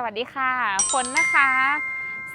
สวัสดีค่ะฝนนะคะ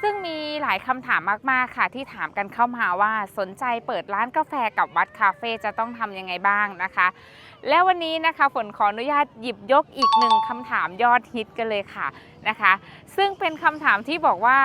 ซึ่งมีหลายคำถามมากๆค่ะ ที่ถามกันเข้ามาว่าสนใจเปิดร้านกาแฟกับวัดคาเฟ่จะต้องทำยังไงบ้างนะคะ และวันนี้นะคะฝนขออนุญาตหยิบยกอีกหนึ่งคำถามยอดฮิตกันเลยค่ะนะคะ ซึ่งเป็นคำถามที่บอกว่า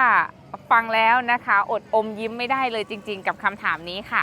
ฟังแล้วนะคะ อดอมยิ้มไม่ได้เลยจริง ๆ กับคำถามนี้ค่ะ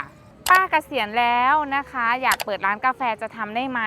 ป้าเกษียณแล้วนะคะ อยากเปิดร้านกาแฟจะทำได้ไหม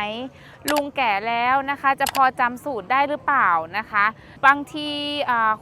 ลุงแก่แล้วนะคะ จะพอจำสูตรได้หรือเปล่านะคะ บางที่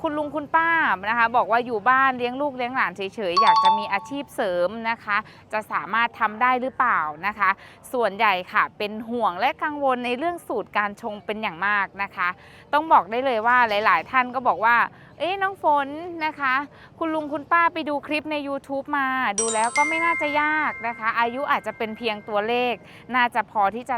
คุณลุงคุณป้านะคะ บอกว่าอยู่บ้านเลี้ยงลูกเลี้ยงหลานเฉยๆอยากจะมีอาชีพเสริมนะคะ จะสามารถทำได้หรือเปล่านะคะ ส่วนใหญ่ค่ะเป็นห่วงและกังวลในเรื่องสูตรการชงเป็นอย่างมากนะคะ ต้องบอกได้เลยว่าหลาย ๆ ท่านก็บอกว่า เอ๊ะน้องฝนนะคะ คุณลุงคุณป้าไปดูคลิปใน YouTube มา ดูแล้วก็ไม่น่าจะยากนะคะ อายุอาจจะเป็นเพียงตัวเลข น่าจะพอที่จะ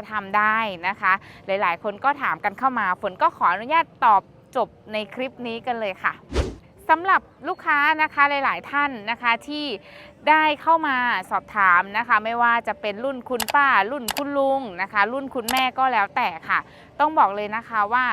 ทำได้นะคะ หลายๆ คนก็ถามกันเข้ามา ฝนก็ขออนุญาตตอบจบในคลิปนี้กันเลยค่ะ สำหรับลูกค้านะคะหลาย ๆ ท่านนะคะที่ได้เข้ามาสอบถามนะคะ ไม่ว่าจะเป็นรุ่นคุณป้า รุ่นคุณลุงนะคะ รุ่นคุณแม่ก็แล้วแต่ค่ะ ต้องบอกเลยนะคะว่า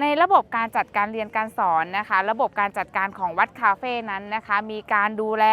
ในระบบการจัดการเรียนการสอนนะคะ ระบบการจัดการของวัดคาเฟ่นั้นนะคะ มีการดูแล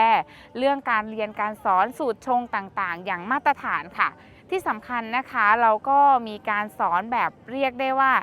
เรื่องการเรียนการสอนสูตรชงต่าง ๆ อย่างมาตรฐานค่ะที่สำคัญนะคะเราก็มีการสอนแบบเรียกได้ว่า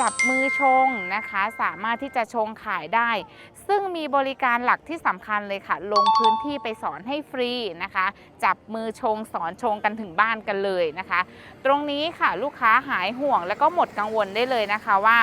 จับมือชงนะคะ สามารถที่จะชงขายได้ ซึ่งมีบริการหลักที่สำคัญเลยค่ะ ลงพื้นที่ไปสอนให้ฟรีนะคะ จับมือชงสอนชงกันถึงบ้านกันเลยนะคะ ตรงนี้ค่ะลูกค้าหายห่วงแล้วก็หมดกังวลได้เลยนะคะว่า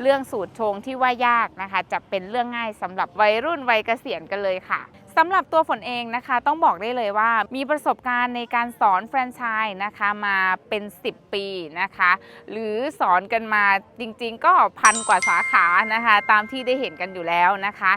เรื่องสูตรชงที่ว่ายากนะคะ จะเป็นเรื่องง่ายสำหรับวัยรุ่นวัยเกษียณกันเลยค่ะ สำหรับตัวฝนเองนะคะ ต้องบอกได้เลยว่ามีประสบการณ์ในการสอนแฟรนไชส์นะคะมาเป็น 10 ปีนะคะ หรือสอนกันมาจริงๆ ก็พันกว่าสาขานะคะ ตามที่ได้เห็นกันอยู่แล้วนะคะ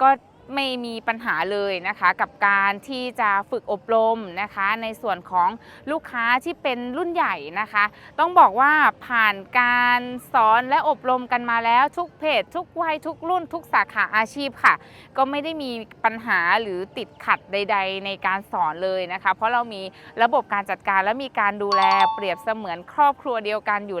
ก็ ไม่มีปัญหาเลยนะคะ กับการที่จะฝึกอบรมนะคะ ในส่วนของลูกค้าที่เป็นรุ่นใหญ่นะคะ ต้องบอกว่าผ่านการสอนและอบรมกันมาแล้วทุกเพจ ทุกวัยทุกรุ่น ทุกสาขาอาชีพค่ะ ก็ไม่ได้มีปัญหาหรือติดขัดใด ๆ ในการสอนเลยนะคะ เพราะเรามีระบบการจัดการและมีการดูแลเปรียบเสมือนครอบครัวเดียวกันอยู่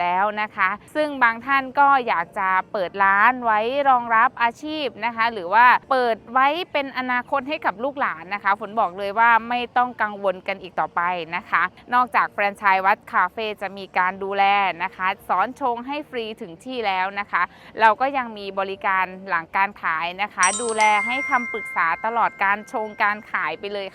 แล้วนะคะ ซึ่งบางท่านก็อยากจะเปิดร้านไว้รองรับอาชีพนะคะ หรือว่าเปิดไว้เป็นอนาคตให้กับลูกหลานนะคะ ฝนบอกเลยว่าไม่ต้องกังวลกันอีกต่อไปนะคะ นอกจากแฟรนไชส์วัดคาเฟ่จะมีการดูแลนะคะ สอนชงให้ฟรีถึงที่แล้วนะคะ เราก็ยังมีบริการหลังการขายนะคะ ดูแลให้คำปรึกษาตลอดการชงการขายไปเลย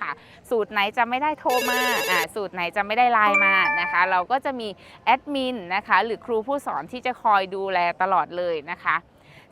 ค่ะ สูตรไหนจะไม่ได้โทรมาอ่าสูตรไหนจะไม่ได้ไลน์มานะคะ เราก็จะมีแอดมินนะคะ หรือครูผู้สอนที่จะคอยดูแลตลอดเลยนะคะ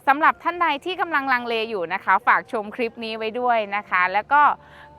สำหรับท่านใดที่กำลังลังเลอยู่นะคะ ฝากชมคลิปนี้ไว้ด้วยนะคะ แล้วก็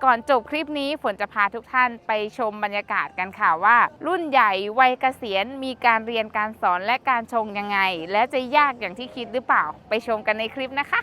ก่อนจบคลิปนี้ฝนจะพาทุกท่านไปชมบรรยากาศกันค่ะว่า รุ่นใหญ่วัยเกษียณมีการเรียนการสอนและการชงยังไง และจะยากอย่างที่คิดหรือเปล่าไปชมกันในคลิปนะคะ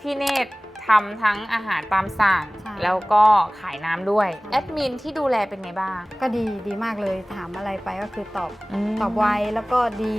พี่เนตรทำทั้งอาหารตามสั่งใช่ แล้วก็ขายน้ำด้วยแอดมินที่ดูแลเป็นไงบ้างก็ดีดีมากเลยถามอะไรไปก็คือตอบ ตอบไวแล้วก็ดี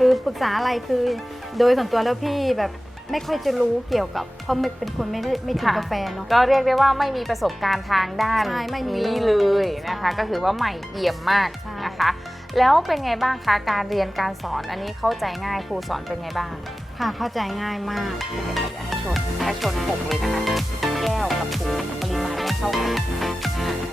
คือปรึกษาอะไรคือโดยส่วนตัวแล้วพี่แบบไม่ค่อยจะรู้เกี่ยวกับ เพราะไม่เป็นคนไม่ได้ไม่ถึงค่ะ กาแฟเนาะ ก็เรียกได้ว่าไม่มีประสบการณ์ทางด้านใช่ไม่มีนี้เลเลยยนะคะ ใช่ก็คือว่าใหม่เอี่ยมมากใช่ นะคะ แล้วเป็นไงบ้างคะการเรียนการสอนอันนี้เข้าใจง่ายครูสอนเป็นไงบ้างค่ะเข้าใจง่ายมากเดี๋ยวให้ชนให้ชนผงเลย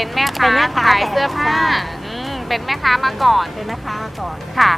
เป็นแม่ค้าเป็นแม่ค้าขายเสื้อผ้าใช่ อืมเป็นแม่ค้ามาก่อนเป็นแม่ค้าก่อนค่ะ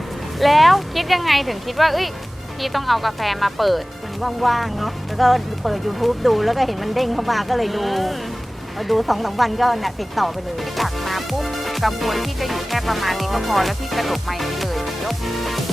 แล้วคิดยังไงถึงคิดว่าเอ้ยพี่ต้องเอากาแฟมาเปิดมันว่างๆเนาะแล้วก็เปิด YouTube ดูแล้วก็เห็นมันเด้งเข้ามาก็เลยดูอืมพอดูสองสามวันก็เนี่ยติดต่อไปเลย ตักมาปุ๊บกระบวนที่จะอยู่แค่ประมาณนี้ก็พอแล้วพี่กระดกมาอย่างนี้เลยยก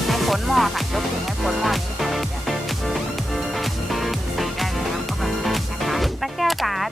ให้พ้นหม้อค่ะยกถุงให้พ้นหม้อนี้ค่ะ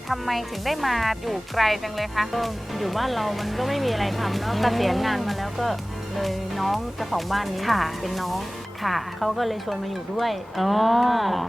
ทำไมถึงได้มาอยู่ไกลจังเลยคะ ก็อยู่บ้านเรามันก็ไม่มีอะไรทำเนาะอืมเกษียณงานมาแล้วก็เลยน้องเจ้าของบ้านนี้ค่ะ เป็นน้องค่ะ เขาก็เลยชวนมาอยู่ด้วยอ๋อ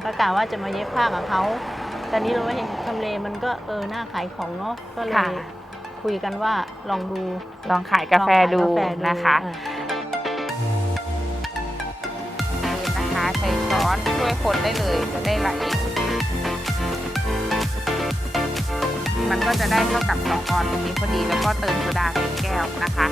ก็กะว่าจะมาเย็บผ้ากับเขาตอนนี้เราไม่เห็นทำเลมันก็เออหน้าขายของเนาะก็เลค่ะ ยคุยกันว่าลองดูลองขายกาแฟดูลองขายกาแฟนะคะ อ่าคือนะคะใช้ช้อนช่วยคนได้เลยจะได้ไหล มันก็จะได้เท่ากับสองออนตรงนี้พอดีแล้วก็เติมโซดาเต็มแก้วนะคะ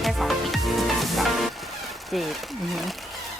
แค่สองขีดจีบ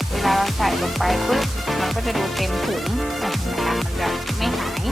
เวลาเราใส่ลงไปปุ๊บมันก็จะดูเต็มถุงนะคะมันจะไม่หาย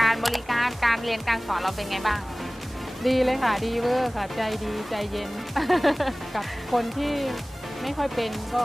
การบริการการเรียนการสอนเราเป็นไงบ้างดีเลยค่ะ ดีเวอร์ค่ะ ใจดีใจเย็น กับคนที่ไม่ค่อยเป็นก็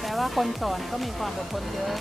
แปลว่าคนสอนก็มีความอดทนเยอะ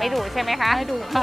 ไม่ดุใช่ไหมคะไม่ดูค่ะ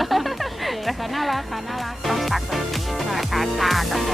เก่งค่ะน่ารักค่ะน่ารักต้องชักแบบนี้นะคะชากาแฟ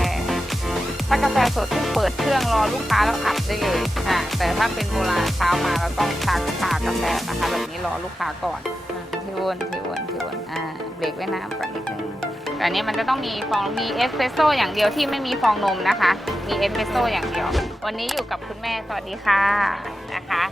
ถ้ากาแฟสดที่เปิดเครื่องรอลูกค้าแล้วอัดได้เลยอ่าแต่ถ้าเป็นโบราณเช้ามาเราต้องชักชากาแฟนะคะแบบนี้รอลูกค้าก่อนเทวนเทวนเทวนอ่าเบรกไว้น้ำก่อนนิดนึงแต่อันนี้มันจะต้องมีฟองมีเอสเปรสโซ่อย่างเดียวที่ไม่มีฟองนมนะคะ มีเอสเปรสโซ่อย่างเดียว วันนี้อยู่กับคุณแม่สวัสดีค่ะนะคะ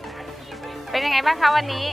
เป็นยังไงบ้างคะวันนี้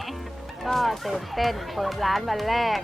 ก็ตื่นเต้นเปิดร้านวันแรก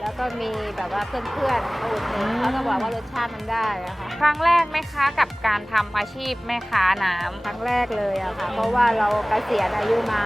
แล้วก็มีแบบว่าเพื่อนๆมาอุดหนุนเขาก็บอกว่ารสชาติมันได้อะค่ะ ครั้งแรกไหมคะกับการทำอาชีพแม่ค้าน้ำ ครั้งแรกเลยอะค่ะ เพราะว่าเราเกษียณอายุมา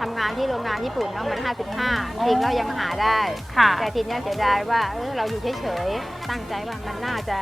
ทำงานที่โรงงานญี่ปุ่นเนาะมัน 55 จริงๆก็ยังหาได้ ค่ะ แต่ทีเนี้ยเสียดายว่าเออเราอยู่เฉยๆตั้งใจว่ามันน่าจะ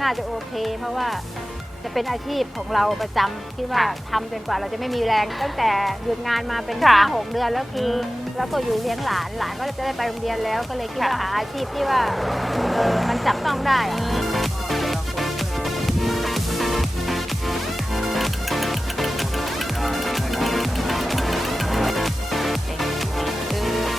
น่าจะโอเค เพราะว่า จะเป็นอาชีพของเราประจำคิดว่าค่ะทำจนกว่าเราจะไม่มีแรง ตั้งแต่หยุดงานมาเป็นค่ะห้าหกเดือนแล้วคืออมแล้วก็อยู่เลี้ยงหลานหลานก็จะได้ไปโรงเรียนแล้วก็เลยคิดว่าค่ะ หาอาชีพที่ว่าเออมันจับต้องได้อะ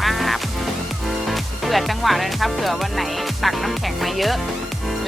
ป๊าบเผื่อจังหวะเลยนะคะเผื่อวันไหนตักน้ำแข็งมาเยอะ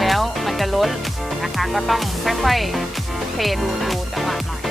แล้วมันจะล้นนะคะ ก็ต้องค่อยๆเทดูดูจังหวะหน่อย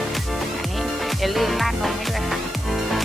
อันนี้อย่าลืมราดนมให้ด้วยค่ะ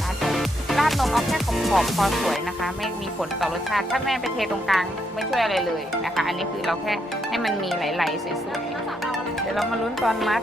ราดนมราดนมเอาแค่ขอบๆพอสวยนะคะ ไม่มีผลต่อรสชาติ ถ้าแม่ไปเทตรงกลางไม่ช่วยอะไรเลยนะคะ อันนี้คือเราแค่ให้มันมีไหลๆสวยๆเดี๋ยวเรามาลุ้นตอนมัด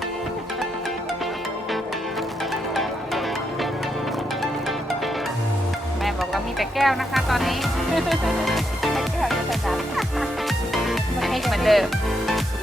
แม่บอกว่ามีแต่แก้วนะคะ ตอนนี้แก้วจะดับ อันนี้เหมือนเดิม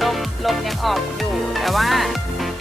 ลมลมยังออกอยู่ แต่ว่า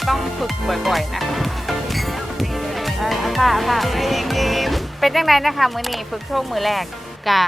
ต้องฝึกบ่อยๆนะคะเออเอาผ้าเอาผ้าเป็นยังไงนะคะมือนี้ฝึกโชว์มือแรกกะ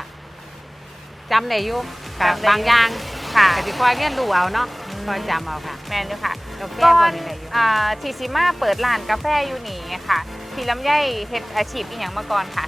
จำได้อยู่กะจำได้อยู่ บางอย่างค่ะ แต่ที่คอยเรียนรู้เอาเนาะคอยจำเอาค่ะ แมนอยู่ค่ะกาแฟก่อพอนนี้ได้อยู่ อ่าทีซิมาเปิดร้านกาแฟอยู่นี่ค่ะพี่ลำไยเฮ็ดอาชีพอีหยังมาก่อนค่ะ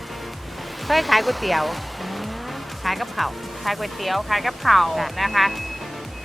เคยขายก๋วยเตี๋ยว ขายกับเขาวขายก๋วยเตี๋ยวขายกับข้าวจ้ะ นะคะ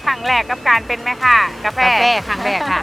ครั้งแรกกับการเป็นแม่ค้ากาแฟ กาแฟครั้งแรกค่ะ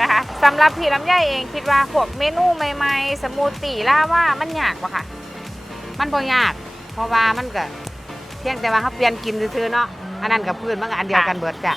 นะคะสำหรับพี่ลำไยเองคิดว่าพวกเมนูใหม่ๆ สมูทตี้ล่าว่ามันยากปะคะมันบ่ยาก เพราะว่ามันก็เพียงแต่ว่าเขาเปลี่ยนกินซื่อๆเนาะอืม อันนั้นกับพื้นมันก็อันเดียวกันเบิดจ้ะ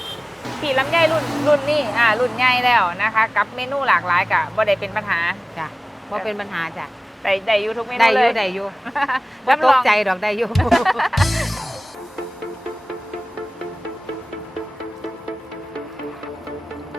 พี่ลำไยรุ่นรุ่นนี้อ่ารุ่นใหญ่แล้วนะคะ กับเมนูหลากหลายกับบ่ได้เป็นปัญหา จ้ะบ่เป็นปัญหาจ้ะ แต่ได้อยู่ทุกเมนูได้อเลยู่ยได้อยู่บ่รับตรกองใจดอกได้อยู่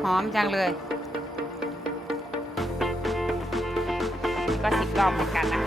หอมจังเลย ก็สิบรอบเหมือนกันนะ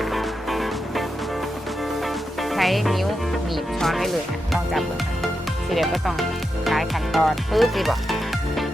ใช้นิ้วหนีบช้อนได้เลยนะต้องจับเลยค่ะทีเดียวก็ต้องคล้ายขั้นตอนปื๊บสิบอก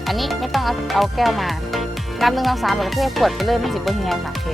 อันนี้ไม่ต้องเอาเอาแก้วมาน้ำหนึ่งน้ำสามแบบเทขวดไปเลยมันสิบเฮียค่ะเท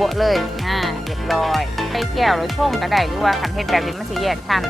บะเลยอ่าเรียบร้อยใส่แก้วหรือช่งก็ได้หรือว่าขันเฮ็ดแบบนี้มันสิแยกชั้น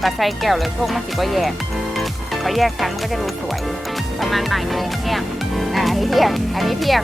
แต่ใส่แก้วหรือช่งมันสิก็แยกพอแยกชั้นมันก็จะดูสวยประมาณบ่ายโมงเที่ยงอ่าอันนี้เที่ยงอันนี้เที่ยง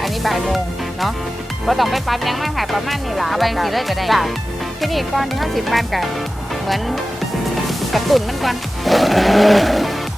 อันนี้บ่ายโมงเนาะก็ต้องไปปั๊มยังมากค่ะประมาณนี้ล่ะเอาไปสิเลยก็ได้จ้ะที่นี่ก่อนที่ห้าสิบปันกันเหมือนกระตุนมันก่อน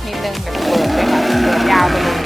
นิดนึงแบบเปิดไปค่ะเปิดยาวไปเลย